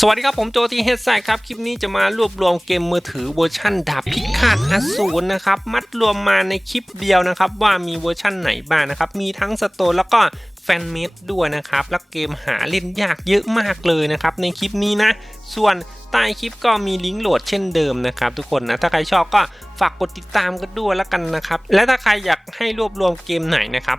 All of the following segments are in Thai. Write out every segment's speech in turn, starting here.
สวัสดีครับ ผมโจทีเฮดไซครับ คลิปนี้จะมารวบรวมเกมมือถือเวอร์ชั่นดาบพิฆาตอสูรนะครับ มัดรวมมาในคลิปเดียวนะครับ ว่ามีเวอร์ชั่นไหนบ้างนะครับ มีทั้งสโตรแล้วก็ แฟนเมดด้วยนะครับ แล้วเกมหาเล่นยากเยอะมากเลยนะครับ ในคลิปนี้นะ ส่วนใต้คลิปก็มีลิงก์โหลดเช่นเดิมนะครับทุกคนนะ ถ้าใครชอบก็ฝากกดติดตามกันด้วยแล้วกันนะครับ และถ้าใครอยากให้รวบรวมเกมไหนนะครับ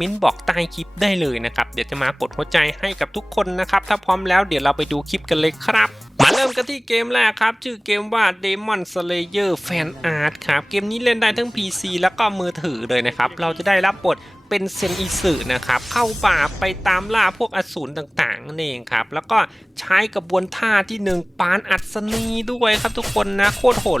มิ้นบอกใต้คลิปได้เลยนะครับ เดี๋ยวจะมากดหัวใจให้กับทุกคนนะครับ ถ้าพร้อมแล้วเดี๋ยวเราไปดูคลิปกันเลยครับ มาเริ่ม กันที่เกมแรกครับ ชื่อเกมว่า Demon Slayer Fan Art ครับ เกมนี้เล่นได้ทั้ง PC แล้วก็มือถือเลยนะครับ เราจะได้รับบทเป็นเซนอิสึนะครับ เข้าป่าไปตามล่าพวกอสูรต่างๆนั่นเองครับ แล้วก็ใช้กระบวนท่าที่หนึ่งปานอัศนีด้วยครับทุกคนนะ โคตรโหด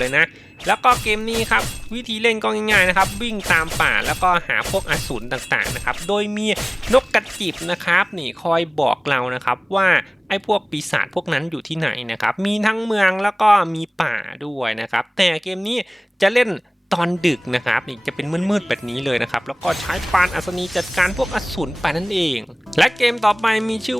เลยนะ แล้วก็เกมนี้ครับ วิธีเล่นก็ง่ายๆนะครับ วิ่งตามป่าแล้วก็หาพวกอสูรต่างๆนะครับ โดยมีนกกระจิบนะครับนี่คอยบอกเรานะครับว่าไอ้พวกปีศาจพวกนั้นอยู่ที่ไหนนะครับมีทั้งเมืองแล้วก็มีป่าด้วยนะครับ แต่เกมนี้จะเล่นตอนดึกนะครับนี่จะเป็นมืดๆแบบนี้เลยนะครับ แล้วก็ใช้ปานอัศนีจัดการพวกอสูรไปนั่นเอง และเกมต่อไปมีชื่อ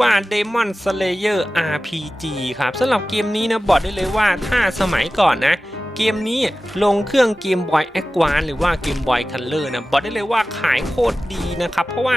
ว่า Demon Slayer RPG ครับสำหรับเกมนี้นะบอกได้เลยว่าถ้าสมัยก่อนนะเกมนี้ลงเครื่องเกมบอยแอควานหรือว่าเกมบอยคัลเลอร์นะบอกได้เลยว่าขายโคตรดีนะครับ เพราะว่า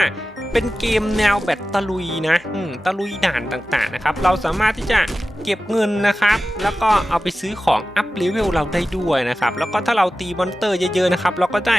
เป็นเกมแนวแบบตะลุยนะอืมตะลุยด่านต่างๆนะครับ เราสามารถที่จะเก็บเงินนะครับ แล้วก็เอาไปซื้อของอัพเลเวลเราได้ด้วยนะครับ แล้วก็ถ้าเราตีมอนเตอร์เยอะๆนะครับ เราก็ได้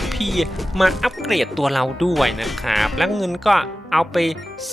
XP มาอัปเกรดตัวเราด้วยนะครับ และเงินก็ เอาไป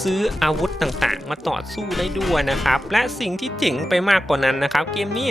ซื้ออาวุธต่างๆ มาต่อสู้ได้ด้วยนะครับ และสิ่งที่เจ๋งไปมากกว่านั้นนะครับ เกมนี้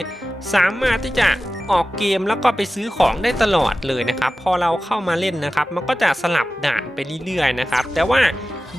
สามารถที่จะออกเกมแล้วก็ไปซื้อของได้ตลอดเลยนะครับ พอเราเข้ามาเล่นนะครับ มันก็จะสลับด่านไปเรื่อยๆนะครับ แต่ว่า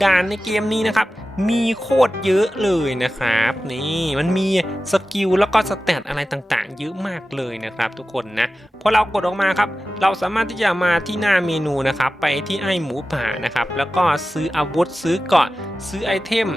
ด่านในเกมนี้นะครับ มีโคตรเยอะเลยนะครับ นี่มันมีสกิลแล้วก็สเตตอะไรต่างๆ เยอะมากเลยนะครับ ทุกคนนะพอเรากดออกมาครับ เราสามารถที่จะมาที่หน้าเมนูนะครับ ไปที่ไอหมูป่านะครับ แล้วก็ซื้ออาวุธซื้อเกาะซื้อไอเทม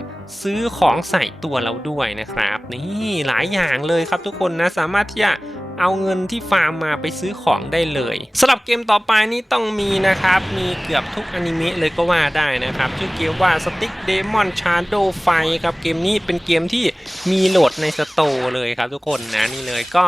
ซื้อของใส่ตัวเราด้วยนะครับ นี่หลายอย่างเลยครับทุกคนนะสามารถที่จะ เอาเงินที่ฟาร์มมาไปซื้อของได้เลยสำหรับเกมต่อไปนี้ต้องมีนะครับ มีเกือบทุกอนิเมะเลยก็ว่าได้นะครับ ชื่อเกมว่า Stick Demon Shadow Fight ครับ เกมนี้เป็นเกมที่มีโหลดในสโตร์เลยครับทุกคนนะนี่เลยก็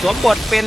สวมบทเป็น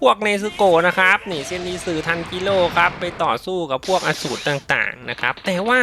พวกเนซึโกะนะครับนี่เซนดีสื่อทันกิโลครับไปต่อสู้กับพวกอสูรต่างๆนะครับแต่ว่า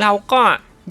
เราก็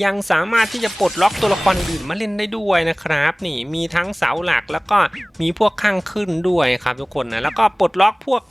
ยังสามารถที่จะปลดล็อกตัวละครอื่นมาเล่นได้ด้วยนะครับ นี่มีทั้งเสาหลักแล้วก็มีพวกข้างขึ้นด้วยครับทุกคนนะแล้วก็ปลดล็อกพวก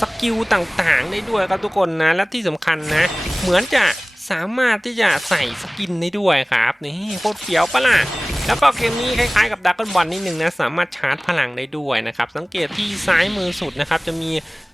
สกิลต่างๆ ได้ด้วยครับทุกคนนะและที่สำคัญนะ เหมือนจะสามารถที่จะใส่สกินได้ด้วยครับนี่โคตรเฟี้ยวปะล่ะแล้วก็เกมนี้คล้ายๆกับดักกอนบอลนิดนึงนะสามารถชาร์จพลังได้ด้วยนะครับสังเกตที่ซ้ายมือสุดนะครับจะมี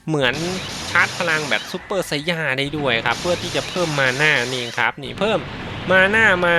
เหมือนชาร์จพลังแบบซูเปอร์ไซยาได้ด้วยครับเพื่อที่จะเพิ่มมาหน้านี่ครับนี่เพิ่ม มาหน้ามา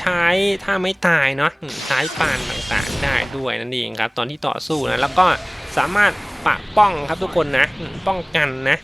ใช้ถ้าไม่ตายเนาะใช้ปานต่างๆได้ด้วยนั่นเองครับ ตอนที่ต่อสู้นะแล้วก็สามารถปะป้องครับทุกคนนะป้องกันนะ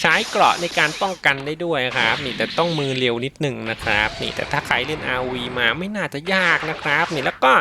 ใช้เกราะในการป้องกันได้ด้วยครับ นี่แต่ต้องมือเร็วนิดหนึ่งนะครับ นี่แต่ถ้าใครเล่น RV มาไม่น่าจะยากนะครับ นี่แล้วก็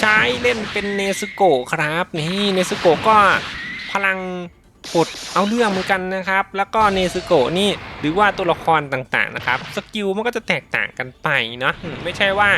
ใช้เล่นเป็นเนซึโกครับ นี่เนซึโกก็พลัง ปดเอาเรื่องเหมือนกันนะครับ แล้วก็เนซึโกะนี่หรือว่าตัวละครต่างๆนะครับสกิลมันก็จะแตกต่างกันไปเนาะไม่ใช่ว่า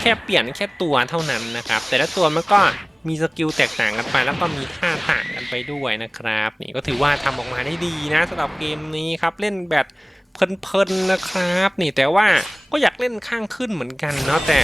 แค่เปลี่ยนแค่ตัวเท่านั้นนะครับ แต่ละตัวมันก็มีสกิลแตกต่างกันไป แล้วก็มีท่าต่างกันไปด้วยนะครับนี่ก็ถือว่าทำออกมาได้ดีนะสำหรับเกมนี้ครับเล่นแบบเพลินๆนะครับ นี่แต่ว่าก็อยากเล่นข้างขึ้นเหมือนกันเนาะแต่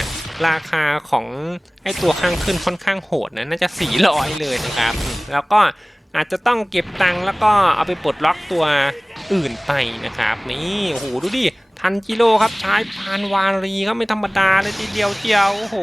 ราคาของไอตัวข้างขึ้นค่อนข้างโหดนะน่าจะ400เลยนะครับ แล้วก็ อาจจะต้องเก็บตังค์แล้วก็เอาไปปลดล็อกตัวอื่นไปนะครับ นี่โอ้โหดูดิทันกิโลครับใช้พานวารีครับไม่ธรรมดาเลยทีเดียวเจียวโอ้โห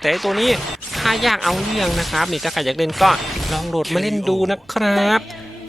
แต่ตัวนี้ค่ายากเอาเรื่องนะครับนี่ถ้าใครอยากเล่นก็ลองโหลดมาเล่นดูนะครับ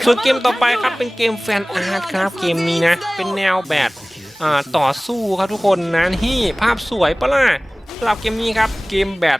ส่วนเกมต่อไปครับเป็นเกมแฟนอาร์ตครับเกมนี้นะ เป็นแนวแบบต่อสู้ครับทุกคนนะนี่ภาพสวยปะล่ะสำหรับเกมนี้ครับเกมแบบ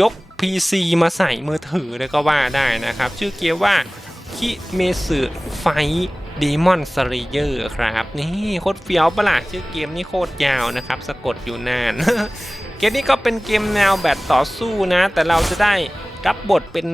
ยก PC มาใส่มือถือเลยก็ว่าได้นะครับ ชื่อเกมว่าคิเมสึไฟด m มอนส l ลเยอร์ครับ นี่โคตรเฟี้ยวประหล่ะชื่อเกมนี้โคตรยาวนะครับ สะกดอยู่นาน เกมนี้ก็เป็นเกมแนวแบบต่อสู้นะ แต่เราจะได้รับบทเป็น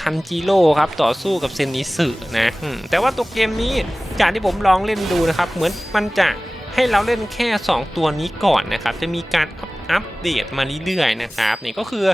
ทันจิโร่ครับ ต่อสู้กับเซนิสึนะแต่ว่าตัวเกมนี้จากที่ผมลองเล่นดูนะครับ เหมือนมันจะให้เราเล่นแค่ 2 ตัวนี้ก่อนนะครับ จะมีการอัปอัปเดตมาเรื่อยๆนะครับ นี่ก็คือ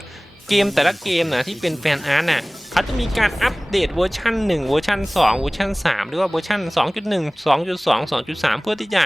เกมแต่ละเกมนะที่เป็นแฟนอาร์ตน่ะเขาจะมีการอัปเดตเวอร์ชัน1เวอร์ชัน2เวอร์ชัน3 หรือว่าเวอร์ชัน2.1 2.2 2.3 เพื่อที่จะ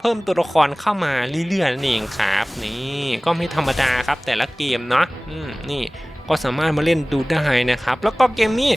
เพิ่มตัวละครเข้ามาเรื่อยๆนั่นเองครับนี่ก็ไม่ธรรมดาครับแต่ละเกมเนาะอืมนี่ก็สามารถมาเล่นดูได้นะครับ แล้วก็เกมนี้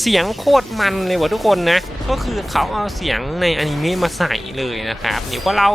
เสียงโคตรมันเลยว่ะทุกคนนะ ก็คือเขาเอาเสียงในอนิเมะมาใส่เลยนะครับนี่พอเรา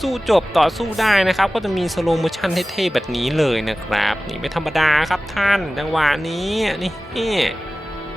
สู้จบต่อสู้ได้นะครับ ก็จะมีสโลโมชั่นเท่ๆแบบนี้เลยนะครับ นี่ไม่ธรรมดาครับท่านจังหวะนี้นี่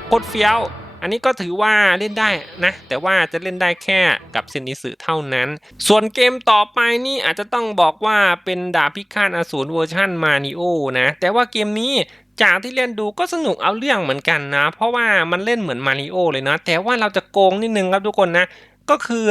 โคตรเฟี้ยว อันนี้ก็ถือว่าเล่นได้นะ แต่ว่าจะเล่นได้แค่กับเซนิสึเท่านั้น ส่วนเกมต่อไปนี่อาจจะต้องบอกว่าเป็นดาบพิฆาตอสูรเวอร์ชันมาริโอนะ แต่ว่าเกมนี้จากที่เล่นดูก็สนุกเอาเรื่องเหมือนกันนะ เพราะว่ามันเล่นเหมือนมาริโอเลยนะ แต่ว่าเราจะโกงนิดนึงครับทุกคนนะ ก็คือ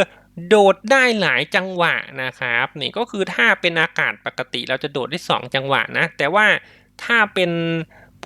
โดดได้หลายจังหวะนะครับนี่ก็คือถ้าเป็นอากาศปกติเราจะโดดได้ 2 จังหวะนะ แต่ว่าถ้าเป็น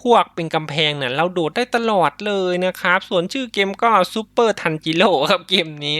พวกเป็นกำแพงเนี่ยเราโดดได้ตลอดเลยนะครับ ส่วนชื่อเกมก็ซูเปอร์ทันจิโร่ครับเกมนี้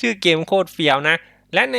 ชื่อเกมโคตรเฟี้ยวนะ และใน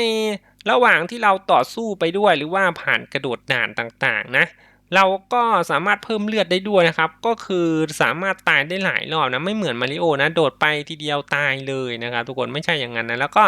ระหว่างที่เราต่อสู้ไปด้วยหรือว่าผ่านกระโดดด่านต่างๆ นะ เราก็สามารถเพิ่มเลือดได้ด้วยนะครับ ก็คือสามารถตายได้หลายรอบนะ ไม่เหมือนมาริโอนะ โดดไปทีเดียวตายเลยนะครับ ทุกคนไม่ใช่อย่างนั้นนะ แล้วก็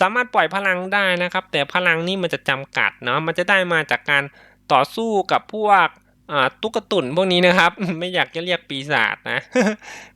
สามารถปล่อยพลังได้นะครับ แต่พลังนี่มันจะจำกัดเนาะ มันจะได้มาจากการต่อสู้กับพวกตุ๊กตุนพวกนี้นะครับ ไม่อยากจะเรียกปีศาจนะ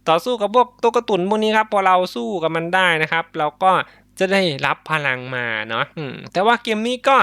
ต่อสู้กับพวกตุ๊กตุนพวกนี้ครับ พอเราสู้กับมันได้นะครับ เราก็จะได้รับพลังมาเนาะแต่ว่าเกมนี้ก็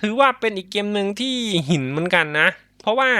ถือว่าเป็นอีกเกมหนึ่งที่หินเหมือนกันนะ ราะว่า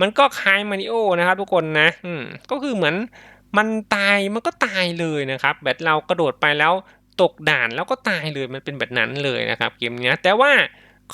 มันก็คล้ายมาริโอนะครับทุกคนนะอืมก็คือเหมือนมันตายมันก็ตายเลยนะครับแบบเรากระโดดไปแล้วตกด่านแล้วก็ตายเลยมันเป็นแบบนั้นเลยนะครับเกมนี้แต่ว่า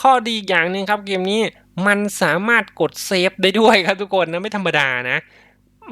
ข้อดีอย่างหนึ่งครับเกมนี้มันสามารถกดเซฟได้ด้วยครับทุกคนนะไม่ธรรมดานะ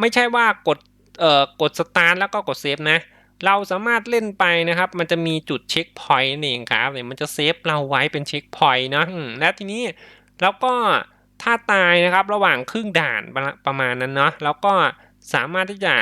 ไม่ใช่ว่ากดเอ่อกดสตาร์ทแล้วก็กดเซฟนะ เราสามารถเล่นไปนะครับ มันจะมีจุดเช็คพอยต์นี่เองครับเนี่ยมันจะเซฟเราไว้เป็นเช็คพอยต์เนาะและทีนี้แล้วก็ ถ้าตายนะครับระหว่างครึ่งด่านประมาณนั้นเนาะแล้วก็สามารถที่จะ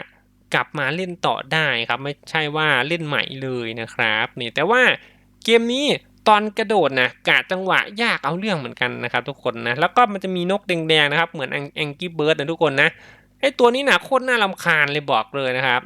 กลับมาเล่นต่อได้ครับ ไม่ใช่ว่าเล่นใหม่เลยนะครับนี่แต่ว่าเกมนี้ตอนกระโดดนะกาดจังหวะยากเอาเรื่องเหมือนกันนะครับ ทุกคนนะแล้วก็มันจะมีนกแดงๆนะครับ เหมือนแองกี้เบิร์ดนะทุกคนนะไอตัวนี้นะโคตรน่ารำคาญเลยบอกเลยนะครับ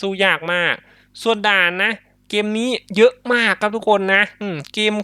สู้ยากมาก ส่วนด่านนะ เกมนี้เยอะมากครับทุกคนนะเกม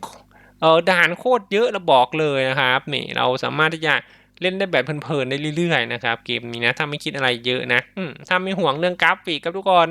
เออด่านโคตรเยอะเราบอกเลยนะครับนี่เราสามารถที่จะเล่นได้แบบเพลินๆได้เรื่อยๆนะครับเกมนี้นะถ้าไม่คิดอะไรเยอะนะถ้าไม่ห่วงเรื่องกราฟิกครับทุกคน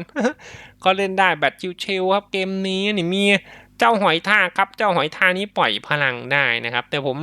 ก็เล่นได้แบบชิลๆครับเกมนี้นี่มีเจ้าหอยทากครับเจ้าหอยทากนี้ปล่อยพลังได้นะครับ แต่ผม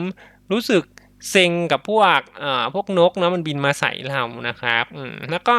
รู้สึกเซ็งกับพวกเอ่อพวกนกเนาะมันบินมาใส่เรานะครับอืมแล้วก็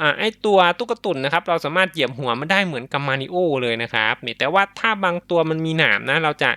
อ่าไอตัวตุ๊กตุนนะครับ เราสามารถเหยียบหัวมันได้เหมือนกับมาริโอเลยนะครับนี่แต่ว่าถ้าบางตัวมันมีหนามนะเราจะ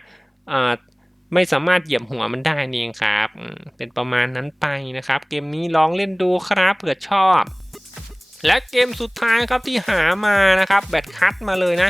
อ่าไม่สามารถเหยียบหัวมันได้นี่เองครับ เป็นประมาณนั้นไปนะครับ เกมนี้ลองเล่นดูครับเผื่อชอบ และเกมสุดท้ายครับที่หามานะครับ แบทคัตมาเลยนะ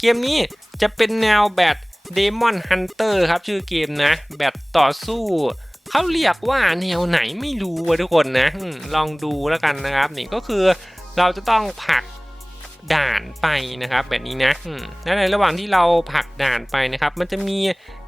เกมนี้จะเป็นแนวแบทเดมอนฮันเตอร์ครับชื่อเกมนะ แบทต่อสู้ เขาเรียกว่าแนวไหนไม่รู้อะทุกคนนะ ลองดูแล้วกันนะครับ นี่ก็คือเราจะต้องผัก ด่านไปนะครับ แบบนี้นะและในระหว่างที่เราผลักด่านไปนะครับ มันจะมี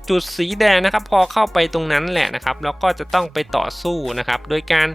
จุดสีแดงนะครับ พอเข้าไปตรงนั้นแหละนะครับแล้วก็จะต้องไปต่อสู้นะครับ โดยการ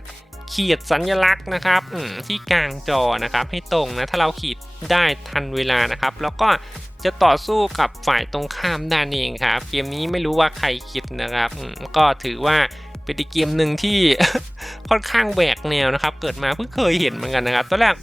ขีดสัญลักษณ์นะครับที่กลางจอนะครับให้ตรงนะถ้าเราขีดได้ทันเวลานะครับ แล้วก็จะต่อสู้กับฝ่ายตรงข้ามด้านเองครับ เกมนี้ไม่รู้ว่าใครคิดนะครับก็ถือว่าเป็นอีกเกมหนึ่งที่ค่อนข้างแหวกแนวนะครับ เกิดมาเพิ่งเคยเห็นเหมือนกันนะครับตอนแรก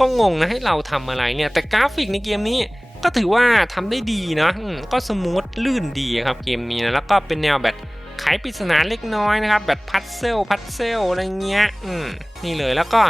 ก็งงนะให้เราทำอะไรเนี่ยแต่กราฟิกในเกมนี้ก็ถือว่าทำได้ดีนะก็สมูทลื่นดีครับเกมนี้นะแล้วก็เป็นแนวแบบไขปริศนาเล็กน้อยนะครับ แบบพัซเซลพัซเซลอะไรเงี้ยอืมนี่เลยแล้วก็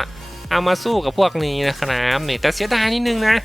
เอามาสู้กับพวกนี้นะครับนี่แต่เสียดายนิดนึงนะ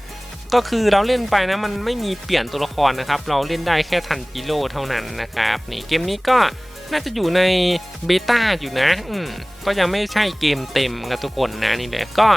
ก็คือเราเล่นไปนะมันไม่มีเปลี่ยนตัวละครนะครับ เราเล่นได้แค่ทันจิโร่เท่านั้นนะครับนี่เกมนี้ก็น่าจะอยู่ในเบต้าอยู่นะอืมก็ยังไม่ใช่เกมเต็มกับทุกคนนะนี่เลยก็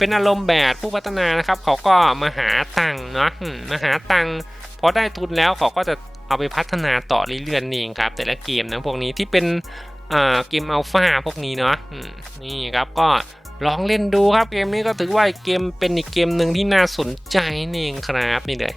เป็นอารมณ์แบบผู้พัฒนานะครับ เขาก็มาหาตังค์เนาะมาหาตังค์พอได้ทุนแล้วเขาก็จะเอาไปพัฒนาต่อเรื่อยๆนี่เองครับ แต่ละเกมนะพวกนี้ที่เป็นเกมอัลฟาพวกนี้เนาะนี่ครับก็ลองเล่นดูครับเกมนี้ก็ถือว่าเกมเป็นอีกเกมหนึ่งที่น่าสนใจนี่เองครับนี่เลย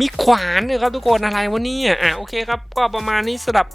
มีขวานด้วยครับทุกคนอะไรวะเนี่ยอะโอเคครับ ก็ประมาณนี้สำหรับ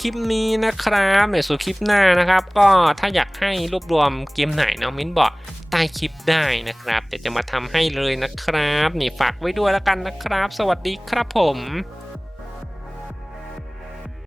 คลิปนี้นะครับในส่วนคลิปหน้านะครับ ก็ถ้าอยากให้รวบรวมเกมไหนเนาะมิ้นบอก ใต้คลิปได้นะครับ เดี๋ยวจะมาทำให้เลยนะครับ นี่ฝากไว้ด้วยแล้วกันนะครับ สวัสดีครับผม